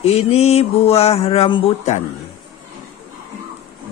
Ini buah rambutan.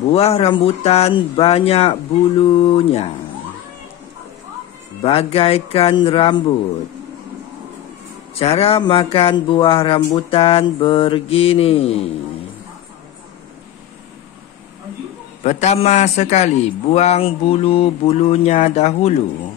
Buah rambutan banyak bulunya. Bagaikan rambut. Cara makan buah rambutan begini. Pertama sekali, buang bulu-bulunya dahulu.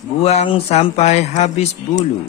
Buang sampai habis bulu.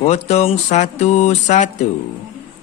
Potong satu-satu.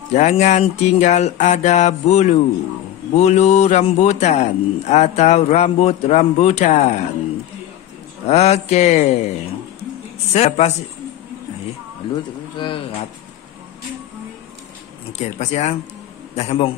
Jangan tinggal ada bulu. Bulu rambutan atau rambut rambutan. Okey. Selepas eh, lu kerap. Okey, lepas ya. Dah sambung.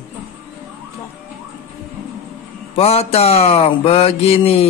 Potong begini.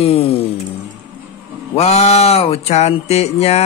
Wow, cantiknya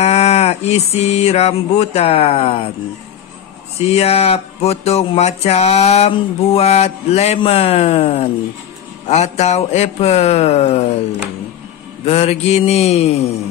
isi rambutan. Siap potong macam buat lemon atau apple. Begini.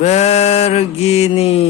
Begini.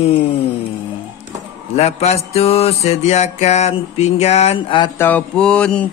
Lepas tu sediakan pinggan ataupun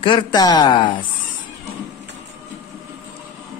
kertas.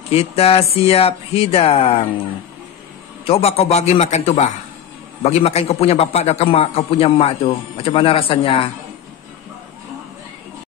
Kita siap hidang. Coba kau bagi makan tu bah. Bagi makan kau punya bapak dan kemak, kau punya mak tu. Macam mana rasanya?